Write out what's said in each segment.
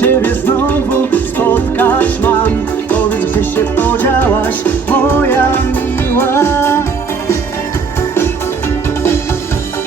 Ciebie znowu spotkać mam. Powiedz, gdzie się podziałaś, moja miła.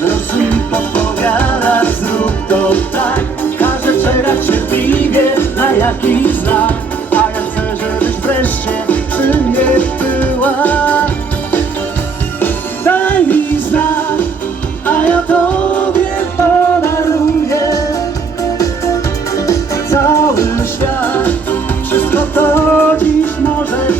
Proszę mi podpowiadać, zrób to tak. Każę czekać cierpliwie na jakiś znak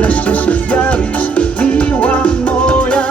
wreszcie się zjawisz, miła moja.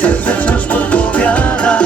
Serce wciąż podpowiada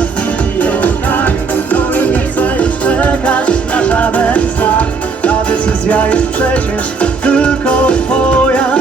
i o tak No i nie chcę już czekać na żaden znak. Ta decyzja jest przecież tylko twoja.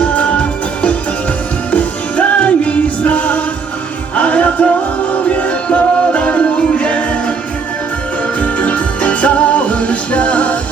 Daj mi znak, a ja tobie podaruję. Cały świat,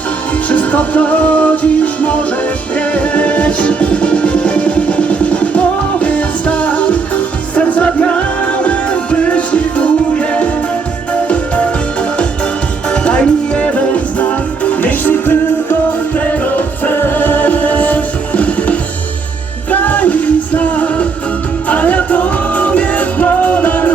wszystko to dziś możesz mieć.